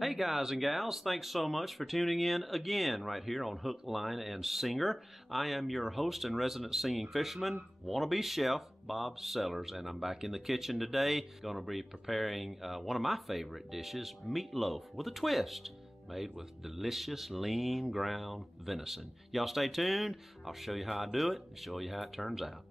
Hey guys and gals, thanks so much for tuning in again right here on Hook, Line, and Singer. I am your host and resident singing fisherman, wannabe chef, Bob Sellers, and I'm back in the kitchen today. Going to be preparing uh, one of my favorite dishes, meatloaf with a twist made with delicious lean ground venison. Y'all stay tuned. I'll show you how I do it and show you how it turns out.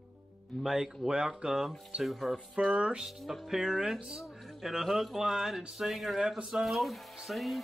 Make welcome to her first appearance in a hook, line, and singer episode. See?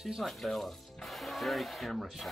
She's like Bella, very camera shy.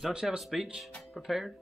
Don't you have a speech prepared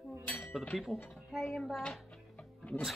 for the people? Hey and bye.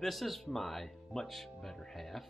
This is my much better half.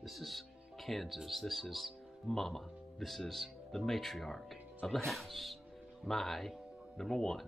This is Kansas. This is Mama. This is the matriarch of the house. My number one.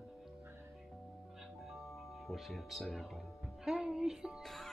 What you have to say, everybody? Hey.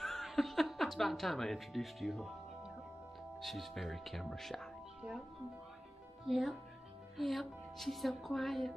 It's about time I introduced you. Yep. She's very camera shy. Yep. Yep. Yep. She's so quiet.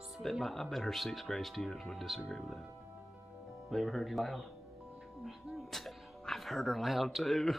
See Bet my, I bet her sixth grade students would disagree with that. They ever heard you loud? Mm-hmm. I've heard her loud too.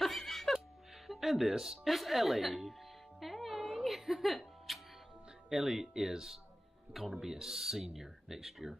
and this is Ellie. Hey. Ellie is going to be a senior next year.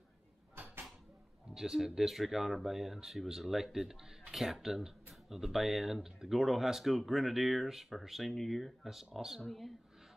Just had district honor band. She was elected captain of the band, the Gordo High School Grenadiers, for her senior year. That's awesome. oh yeah.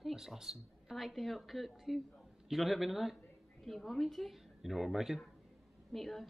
Thanks. That's awesome. I like to help cook too. You gonna help me tonight? Do you want me to? You know what we're making? Meatloaf.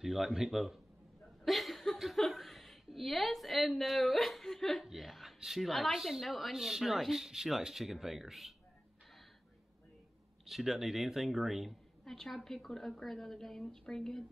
Do you like meatloaf? yes and no. Yeah, she likes. I like the no onion She version. likes. She likes chicken fingers. She doesn't eat anything green. I tried pickled okra the other day and it's pretty good.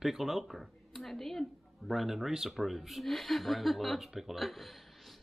Pickled okra. I did. Brandon Reese approves. Brandon loves pickled okra.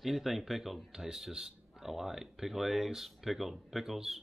Anything pickled tastes just alike. Pickled eggs, pickled pickles.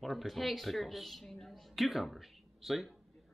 What are pickled Texture pickles? just changes. Cucumbers. See,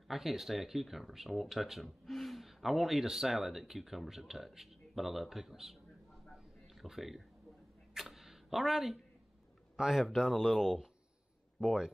I can't stand cucumbers. I won't touch them. I won't eat a salad that cucumbers have touched, but I love pickles. Go figure. Alrighty. I have done a little. Boy,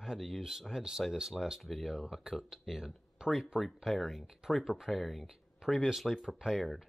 I had to use. I had to say this last video I cooked in pre-preparing, pre-preparing, previously prepared.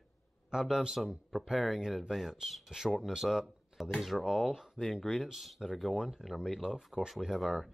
I've done some preparing in advance to shorten this up. Uh, these are all the ingredients that are going in our meatloaf. Of course, we have our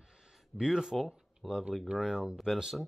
beautiful, lovely ground venison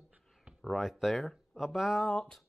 right there. About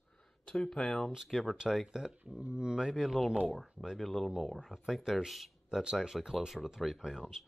two pounds, give or take. That maybe a little more, maybe a little more. I think there's that's actually closer to three pounds,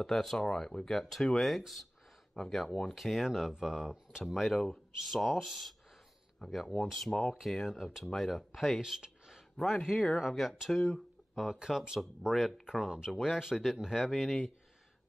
but that's all right. We've got two eggs. I've got one can of uh, tomato sauce. I've got one small can of tomato paste. Right here, I've got two uh, cups of bread crumbs, and we actually didn't have any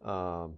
um,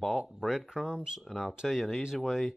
bought breadcrumbs. And I'll tell you an easy way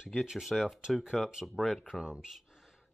to get yourself two cups of breadcrumbs.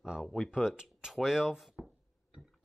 Uh, we put 12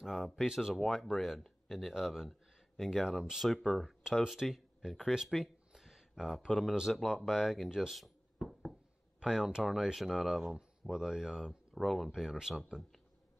uh, pieces of white bread in the oven and got them super toasty and crispy. Uh, put them in a Ziploc bag and just pound tarnation out of them with a uh, rolling pin or something.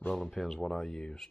Rolling pin is what I used.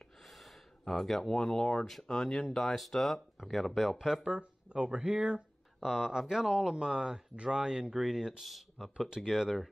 Uh, I've got one large onion diced up. I've got a bell pepper over here. Uh, I've got all of my dry ingredients uh, put together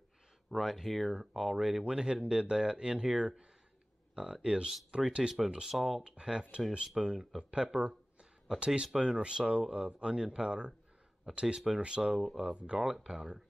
right here already. Went ahead and did that. In here uh, is three teaspoons of salt, half teaspoon of pepper, a teaspoon or so of onion powder, a teaspoon or so of garlic powder,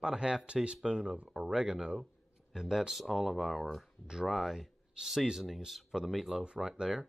about a half teaspoon of oregano, and that's all of our dry seasonings for the meatloaf right there.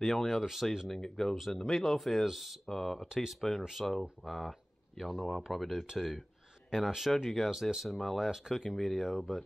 The only other seasoning that goes in the meatloaf is uh, a teaspoon or so. Uh, y'all know I'll probably do two. And I showed you guys this in my last cooking video, but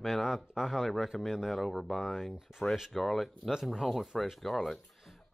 man, I, I highly recommend that over buying fresh garlic. Nothing wrong with fresh garlic,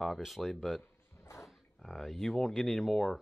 obviously, but uh, you won't get any more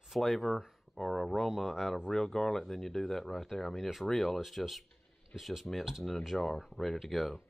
flavor or aroma out of real garlic than you do that right there. I mean, it's real. It's just it's just minced and in a jar, ready to go.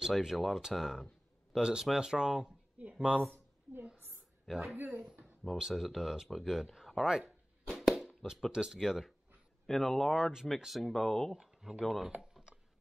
Saves you a lot of time. Does it smell strong, Yes. Mama? Yes. Yeah, Good. Mama says it does, but good. All right, let's put this together. In a large mixing bowl, I'm going to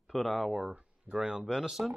put our ground venison.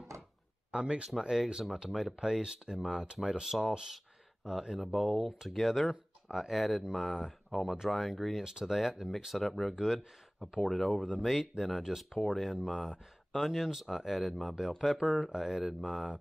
I mixed my eggs and my tomato paste and my tomato sauce uh, in a bowl together. I added my all my dry ingredients to that and mixed that up real good. I poured it over the meat. Then I just poured in my onions. I added my bell pepper. I added my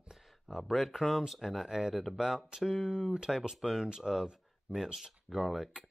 uh, breadcrumbs, and I added about two tablespoons of minced garlic.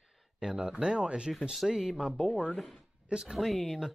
And uh, now, as you can see, my board is clean.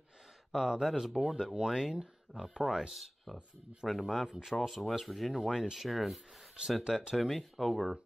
Uh, that is a board that Wayne uh, Price, a friend of mine from Charleston, West Virginia, Wayne and Sharon sent that to me over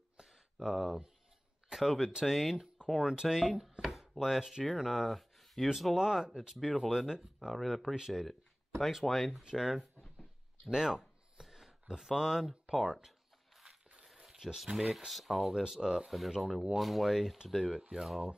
uh, COVID teen quarantine last year, and I use it a lot. It's beautiful, isn't it? I really appreciate it. Thanks, Wayne, Sharon. Now, the fun part. Just mix all this up, and there's only one way to do it, y'all.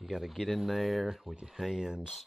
You got to get in there with your hands.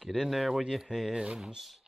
Get in there with your hands.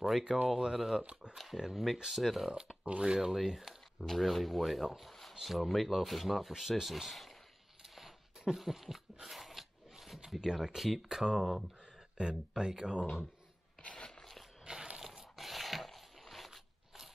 Break all that up and mix it up really, really well. So meatloaf is not for sissies. you got to keep calm and bake on.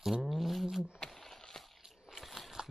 Mm.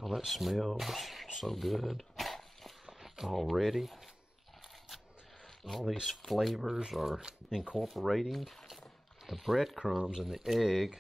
Oh, that smells so good already. All these flavors are incorporating. The breadcrumbs and the egg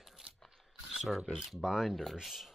serve as binders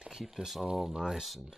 to keep this all nice and,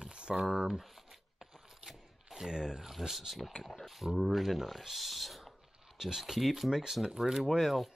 and firm. Yeah, this is looking really nice. Just keep mixing it really well.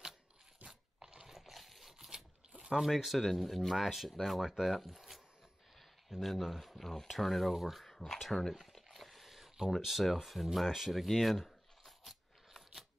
I'll mix it and, and mash it down like that. And then uh, I'll turn it over. I'll turn it on itself and mash it again.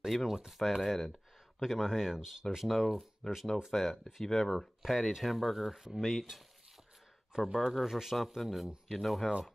Even with the fat added, look at my hands. There's no there's no fat. If you've ever patted hamburger meat for burgers or something, and you know how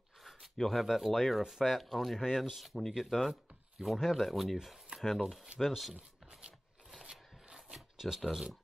you'll have that layer of fat on your hands when you get done, you won't have that when you've handled venison. Just doesn't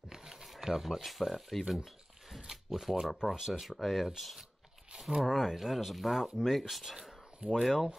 have much fat, even with what our processor adds. All right, that is about mixed well.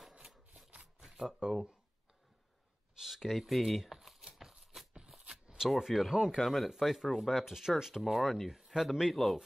Uh-oh. Scapey. So if you're at homecoming at Faith Free Will Baptist Church tomorrow and you had the meatloaf,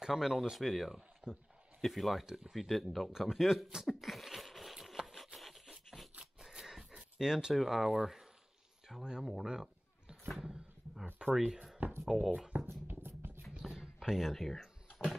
comment on this video. if you liked it. If you didn't, don't come in. Into our, golly, I'm worn out. Our pre-oiled pan here.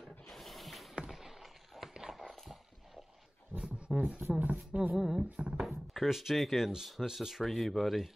Chris Jenkins, this is for you, buddy.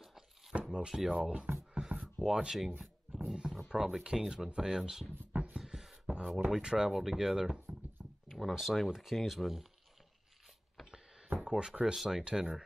Most of y'all watching are probably Kingsmen fans. Uh, when we traveled together, when I sang with the Kingsmen, of course, Chris sang tenor.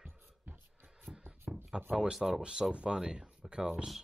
I always thought it was so funny because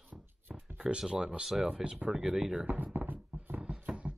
Chris is like myself. He's a pretty good eater,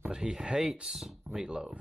but he hates meatloaf.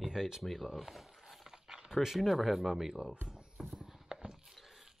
He hates meatloaf. Chris, you never had my meatloaf.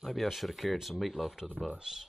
Maybe I should have carried some meatloaf to the bus.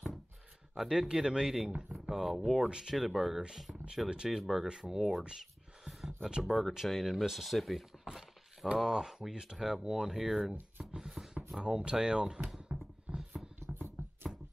I did get him eating uh, Ward's Chili Burgers, chili cheeseburgers from Ward's. That's a burger chain in Mississippi. Oh, we used to have one here in my hometown.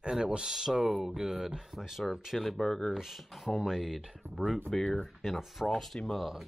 And it was so good. They served chili burgers, homemade root beer in a frosty mug.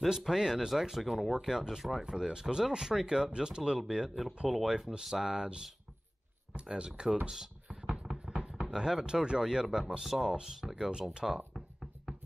This pan is actually going to work out just right for this because it'll shrink up just a little bit. It'll pull away from the sides as it cooks. I haven't told y'all yet about my sauce that goes on top.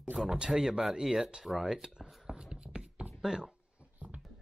I'm going to tell you about it right now.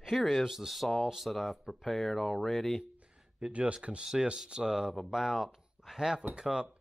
Here is the sauce that I've prepared already. It just consists of about half a cup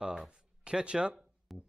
of ketchup,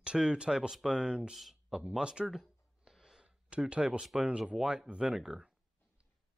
two tablespoons of mustard, two tablespoons of white vinegar,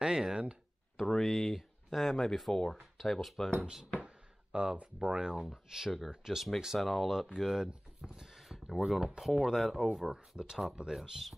and three, eh, maybe four tablespoons of brown sugar. Just mix that all up good. And we're going to pour that over the top of this.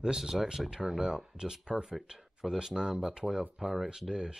This has actually turned out just perfect for this 9 by 12 Pyrex dish.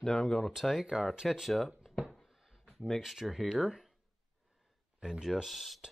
Now I'm going to take our ketchup mixture here and just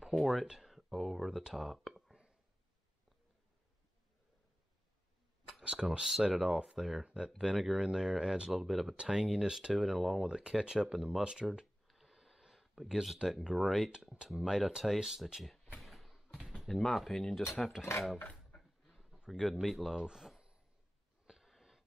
pour it over the top. It's going to set it off there. That vinegar in there adds a little bit of a tanginess to it, along with the ketchup and the mustard, but gives it that great tomato taste that you, in my opinion, just have to have for good meatloaf.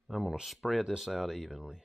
I'm going to spread this out evenly.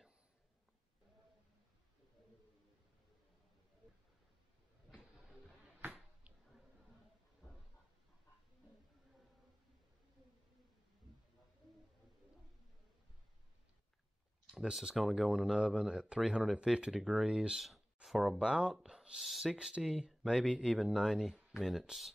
This is going to go in an oven at 350 degrees for about 60, maybe even 90 minutes.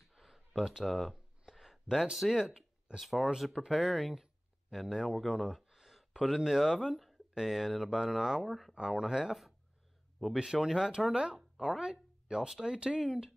But uh, that's it as far as the preparing. And now we're going to put it in the oven, and in about an hour, hour and a half, we'll be showing you how it turned out. All right? Y'all stay tuned.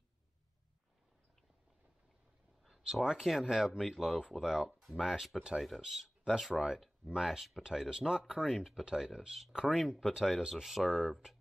So I can't have meatloaf without mashed potatoes. That's right, mashed potatoes, not creamed potatoes. Creamed potatoes are served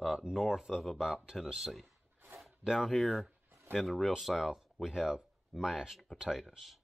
uh, north of about Tennessee. Down here in the real South, we have mashed potatoes,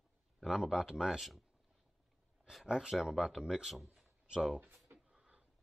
and I'm about to mash them. Actually, I'm about to mix them, so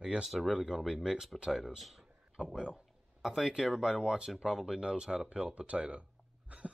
I guess they're really going to be mixed potatoes. Oh well. I think everybody watching probably knows how to peel a potato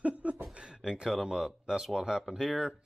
and cut them up. That's what happened here.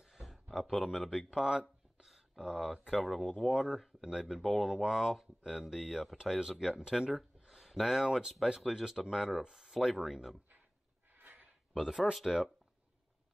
I put them in a big pot, uh, covered them with water, and they've been boiling a while, and the uh, potatoes have gotten tender. Now it's basically just a matter of flavoring them. But the first step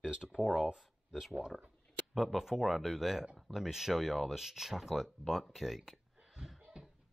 is to pour off this water. But before I do that, let me show you all this chocolate bundt cake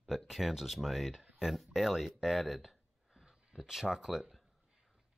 that Kansas made. And Ellie added the chocolate.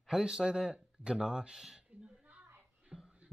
How do you say that? Ganache.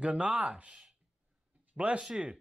Ganache. Bless you.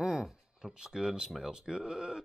Mmm, looks good and smells good.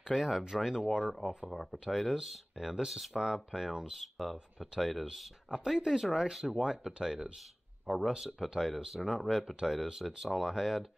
Okay, I've drained the water off of our potatoes, and this is five pounds of potatoes. I think these are actually white potatoes or russet potatoes. They're not red potatoes. It's all I had.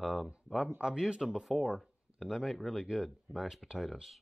Um, I've, I've used them before, and they make really good mashed potatoes.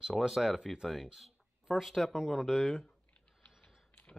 So let's add a few things. First step I'm going to do,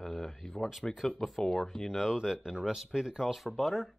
uh, you've watched me cook before, you know that in a recipe that calls for butter,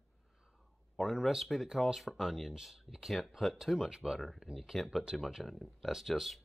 or in a recipe that calls for onions, you can't put too much butter and you can't put too much onion. That's just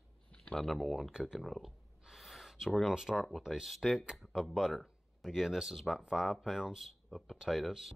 my number one cooking rule. So we're going to start with a stick of butter. Again, this is about five pounds of potatoes.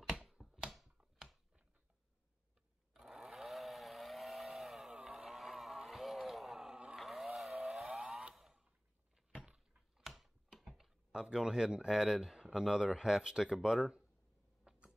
I've gone ahead and added another half stick of butter.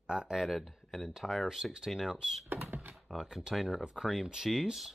I added an entire 16 ounce uh, container of cream cheese.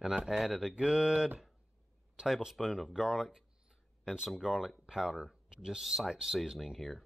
And I added a good tablespoon of garlic and some garlic powder. Just sight seasoning here.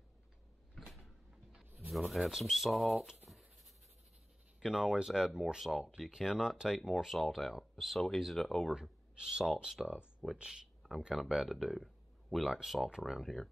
I'm going to add some salt. You can always add more salt. You cannot take more salt out. It's so easy to over salt stuff, which I'm kind of bad to do. We like salt around here.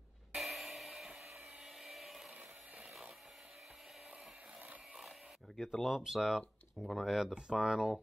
Get the lumps out. I'm gonna add the final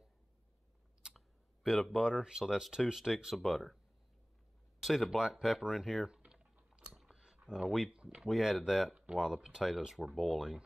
bit of butter. So that's two sticks of butter. See the black pepper in here? Uh, we we added that while the potatoes were boiling,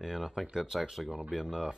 and I think that's actually going to be enough.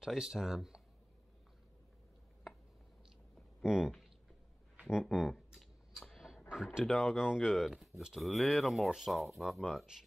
Taste time. Mmm. Mm-mm. Pretty doggone good. Just a little more salt, not much.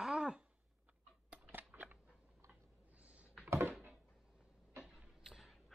Ah. I'm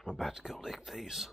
about to go lick these.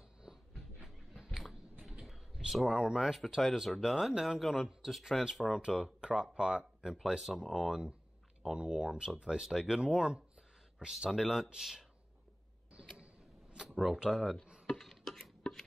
So our mashed potatoes are done. Now I'm going to just transfer them to a crock pot and place them on on warm so that they stay good and warm for Sunday lunch. Roll Tide.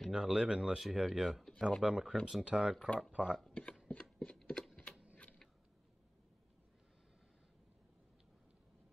You're not living unless you have your Alabama Crimson Tide crock pot.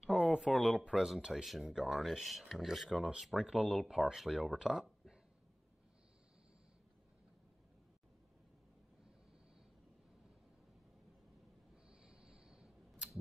Oh, for a little presentation garnish, I'm just going to sprinkle a little parsley over top.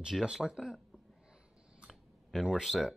Just like that. And we're set.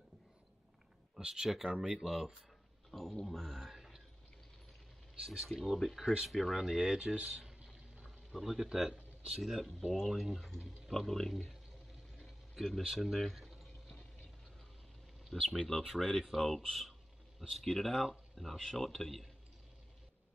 Let's check our meatloaf. Oh my. See, it's getting a little bit crispy around the edges. But look at that. See that boiling, bubbling goodness in there? This meatloaf's ready, folks. Let's get it out and I'll show it to you.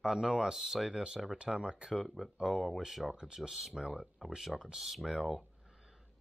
I know I say this every time I cook, but oh, I wish y'all could just smell it. I wish y'all could smell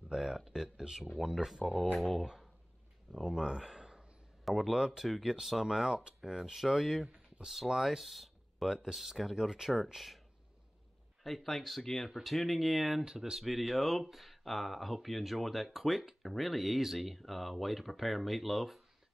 that. It is wonderful. Oh my. I would love to get some out and show you a slice, but this has got to go to church. Hey, thanks again for tuning in to this video. Uh, I hope you enjoyed that quick and really easy uh, way to prepare meatloaf.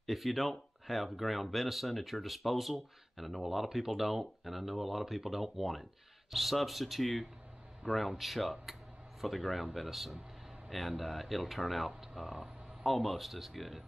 If you don't have ground venison at your disposal, and I know a lot of people don't, and I know a lot of people don't want it, substitute ground chuck for the ground venison, and uh, it'll turn out uh, almost as good.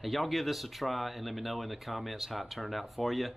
Hey, y'all give this a try and let me know in the comments how it turned out for you.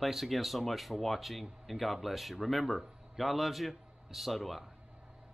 Thanks again so much for watching, and God bless you. Remember, God loves you, and so do I.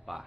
Bye.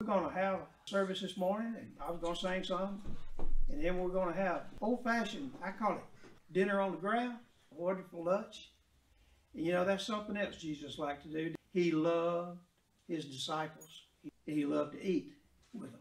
We're gonna have service this morning, and I was gonna sing some, and then we're gonna have old fashioned, I call it dinner on the ground, wonderful lunch. You know, that's something else Jesus liked to do. He loved his disciples. He loved to eat with them.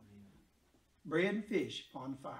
Bread and fish upon the fire.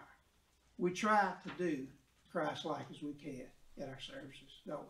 We try to do Christ-like as we can at our services, don't we?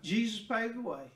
Jesus paved the way,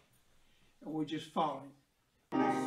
and we're just following. Just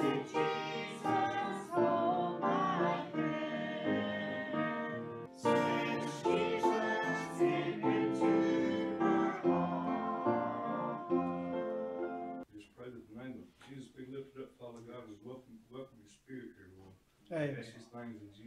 pray that the name of Jesus be lifted up, Father God, we welcome, welcome your spirit here, Lord. Amen. Ask these things in Jesus' Amen.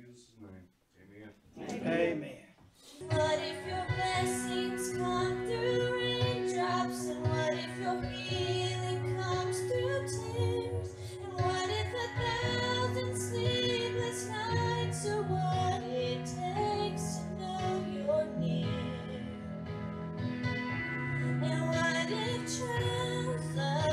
Amen.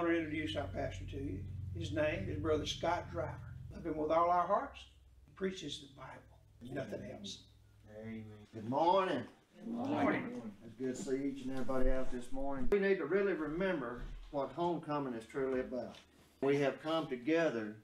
Going to introduce our pastor to you. His name is Brother Scott Driver. Love him with all our hearts. He preaches the Bible, nothing else. Amen. Good morning. Good morning. It's good to see each and everybody out this morning. We need to really remember what homecoming is truly about. We have come together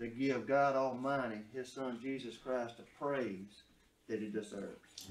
to give God Almighty, His Son Jesus Christ, the praise that He deserves.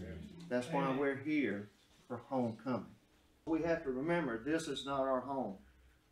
That's why we're here for homecoming. We have to remember this is not our home.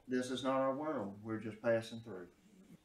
This is not our world. We're just passing through.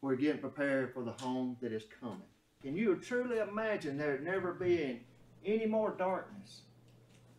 We're getting prepared for the home that is coming. Can you truly imagine there never being any more darkness,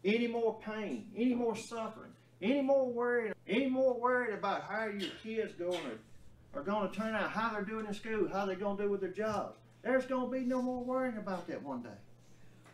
any more pain, any more suffering, any more worry, any more worried about how your kids going to, are going to turn out, how they're doing in school, how they're going to do with their jobs. There's going to be no more worrying about that one day.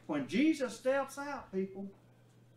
When Jesus steps out, people,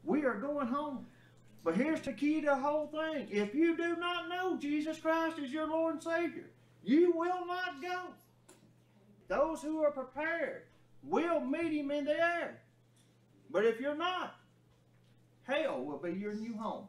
we are going home. But here's the key to the whole thing. If you do not know Jesus Christ as your Lord and Savior, you will not go. Those who are prepared will meet him in the air. But if you're not, hell will be your new home.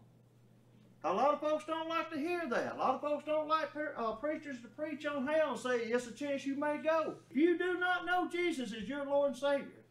A lot of folks don't like to hear that. A lot of folks don't like uh, preachers to preach on hell and say it's a chance you may go. If you do not know Jesus as your Lord and Savior,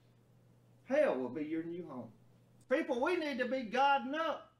hell will be your new home. People, we need to be godding up.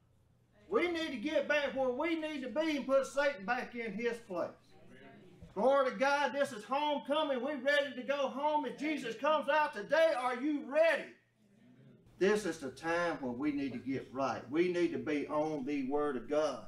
We need to get back where we need to be and put Satan back in his place. Glory to God, this is homecoming. We're ready to go home. If Jesus comes out today, are you ready? This is the time when we need to get right. We need to be on the Word of God.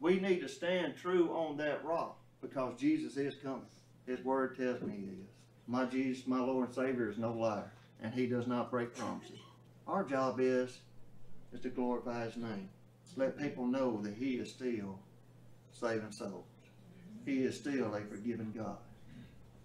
We need to stand true on that rock because Jesus is coming. His Word tells me he is. My Jesus, my Lord and Savior, is no liar, and He does not break promises. Our job is, is to glorify His name. Let people know that He is still saving souls. He is still a forgiving God.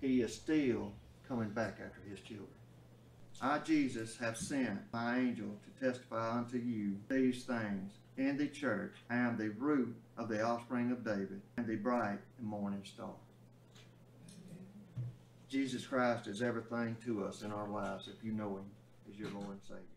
He is still coming back after His children. I, Jesus, have sent my angel to testify unto you these things in the church. I am the root of the offspring of David and the bright and morning star. Jesus Christ is everything to us in our lives if you know Him as your Lord and Savior.